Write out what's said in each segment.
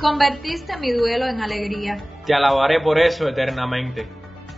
Convertiste mi duelo en alegría. Te alabaré por eso eternamente.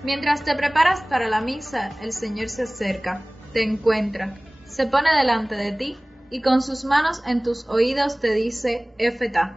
Mientras te preparas para la misa, el Señor se acerca, te encuentra, se pone delante de ti y con sus manos en tus oídos te dice, Efeta.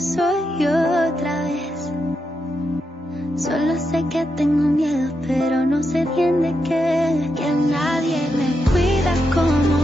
Soy otra vez. Solo sé que tengo miedo, pero no sé bien de qué. Que nadie me cuida como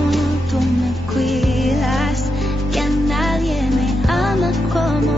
tú me cuidas. Que nadie me ama como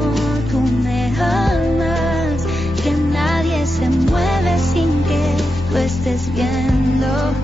tú me amas. Que nadie se mueve sin que tú estés viendo.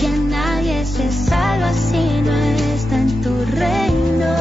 Que nadie se salva si no está en tu reino.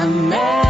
Amén.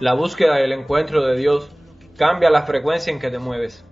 La búsqueda y el encuentro de Dios cambia la frecuencia en que te mueves.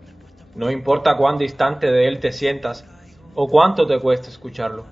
No importa cuán distante de Él te sientas o cuánto te cueste escucharlo.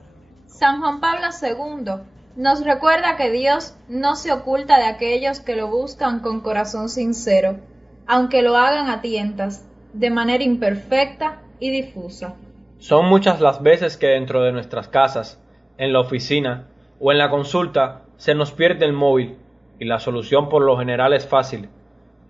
San Juan Pablo II nos recuerda que Dios no se oculta de aquellos que lo buscan con corazón sincero, aunque lo hagan a tientas, de manera imperfecta y difusa. Son muchas las veces que dentro de nuestras casas, en la oficina o en la consulta se nos pierde el móvil y la solución por lo general es fácil.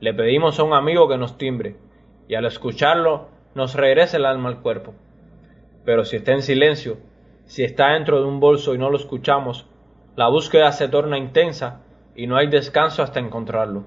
Le pedimos a un amigo que nos timbre y al escucharlo nos regresa el alma al cuerpo. Pero si está en silencio, si está dentro de un bolso y no lo escuchamos, la búsqueda se torna intensa y no hay descanso hasta encontrarlo.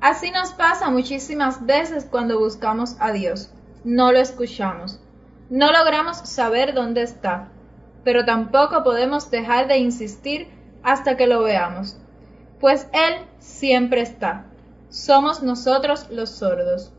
Así nos pasa muchísimas veces cuando buscamos a Dios. No lo escuchamos. No logramos saber dónde está, pero tampoco podemos dejar de insistir hasta que lo veamos, pues Él siempre está. Somos nosotros los sordos.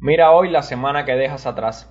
Mira hoy la semana que dejas atrás.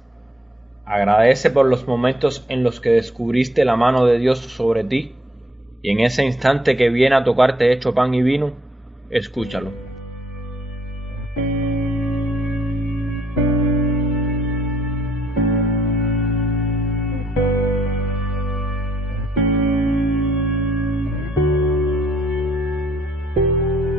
Agradece por los momentos en los que descubriste la mano de Dios sobre ti y en ese instante que viene a tocarte hecho pan y vino, escúchalo.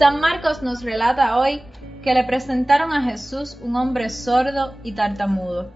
San Marcos nos relata hoy que le presentaron a Jesús un hombre sordo y tartamudo,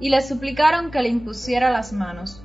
y le suplicaron que le impusiera las manos.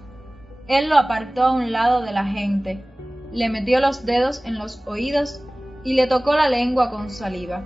Él lo apartó a un lado de la gente, le metió los dedos en los oídos y le tocó la lengua con saliva.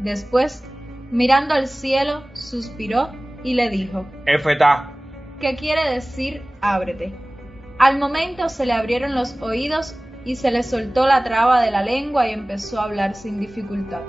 Después, mirando al cielo, suspiró y le dijo, Efeta, ¿qué quiere decir ábrete? Al momento se le abrieron los oídos y se le soltó la traba de la lengua y empezó a hablar sin dificultad.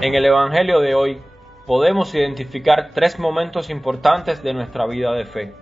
En el Evangelio de hoy podemos identificar tres momentos importantes de nuestra vida de fe.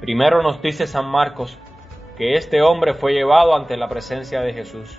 Primero nos dice San Marcos que este hombre fue llevado ante la presencia de Jesús.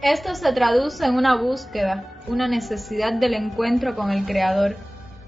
Esto se traduce en una búsqueda, una necesidad del encuentro con el Creador,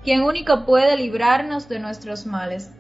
quien único puede librarnos de nuestros males,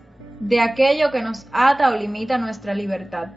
de aquello que nos ata o limita nuestra libertad.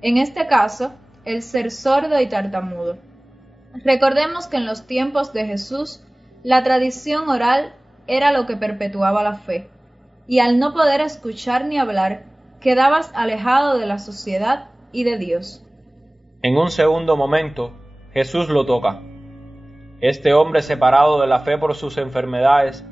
En este caso, el ser sordo y tartamudo. Recordemos que en los tiempos de Jesús, la tradición oral era lo que perpetuaba la fe, y al no poder escuchar ni hablar, quedabas alejado de la sociedad y de Dios. En un segundo momento, Jesús lo toca. Este hombre separado de la fe por sus enfermedades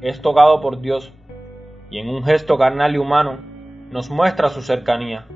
es tocado por Dios y en un gesto carnal y humano nos muestra su cercanía,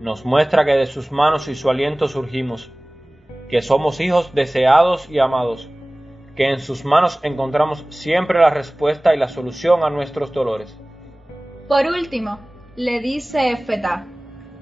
nos muestra que de sus manos y su aliento surgimos, que somos hijos deseados y amados, que en sus manos encontramos siempre la respuesta y la solución a nuestros dolores. Por último, le dice Efetá,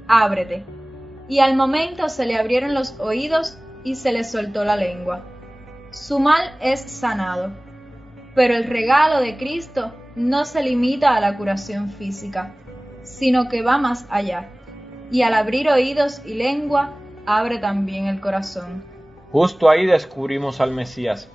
ábrete. Y al momento se le abrieron los oídos y se le soltó la lengua. Su mal es sanado. Pero el regalo de Cristo no se limita a la curación física, sino que va más allá. Y al abrir oídos y lengua, abre también el corazón. Justo ahí descubrimos al Mesías,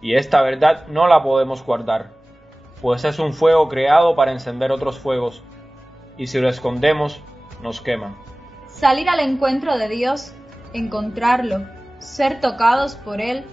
y esta verdad no la podemos guardar, pues es un fuego creado para encender otros fuegos, y si lo escondemos, nos quema. Salir al encuentro de Dios, encontrarlo, ser tocados por Él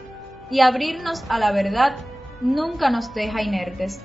y abrirnos a la verdad nunca nos deja inertes.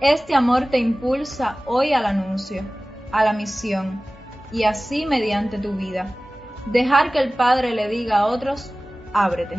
Este amor te impulsa hoy al anuncio, a la misión, y así mediante tu vida. Dejar que el Padre le diga a otros, ábrete.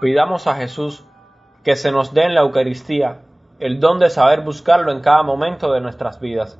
Pidamos a Jesús que se nos dé en la Eucaristía el don de saber buscarlo en cada momento de nuestras vidas.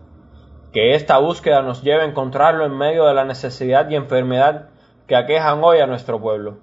Que esta búsqueda nos lleve a encontrarlo en medio de la necesidad y enfermedad que aquejan hoy a nuestro pueblo.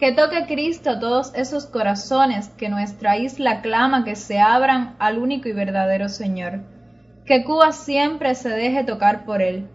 Que toque Cristo todos esos corazones que nuestra isla clama que se abran al único y verdadero Señor. Que Cuba siempre se deje tocar por Él,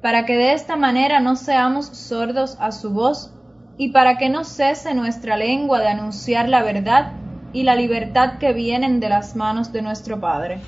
para que de esta manera no seamos sordos a su voz y para que no cese nuestra lengua de anunciar la verdad y la libertad que vienen de las manos de nuestro Padre.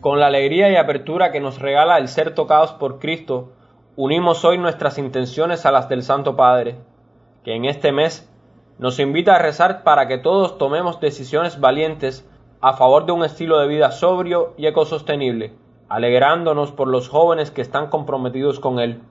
Con la alegría y apertura que nos regala el ser tocados por Cristo, unimos hoy nuestras intenciones a las del Santo Padre, que en este mes nos invita a rezar para que todos tomemos decisiones valientes a favor de un estilo de vida sobrio y ecosostenible, alegrándonos por los jóvenes que están comprometidos con él.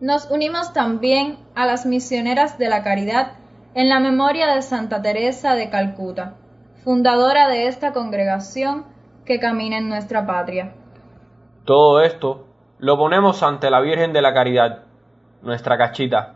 Nos unimos también a las misioneras de la caridad en la memoria de Santa Teresa de Calcuta, fundadora de esta congregación que camina en nuestra patria. Todo esto lo ponemos ante la Virgen de la Caridad, nuestra cachita,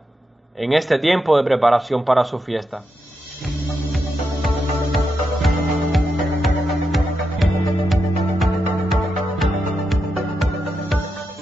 en este tiempo de preparación para su fiesta.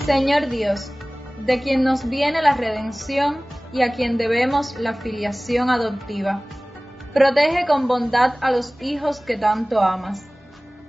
Señor Dios, de quien nos viene la redención y a quien debemos la filiación adoptiva, protege con bondad a los hijos que tanto amas,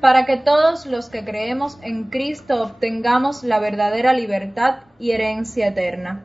para que todos los que creemos en Cristo obtengamos la verdadera libertad y herencia eterna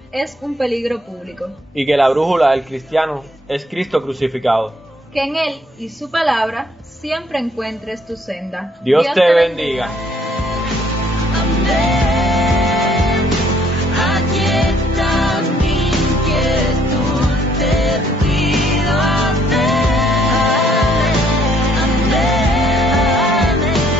es un peligro público. Y que la brújula del cristiano es Cristo crucificado. Que en Él y su palabra siempre encuentres tu senda. Dios, te, bendiga. cuida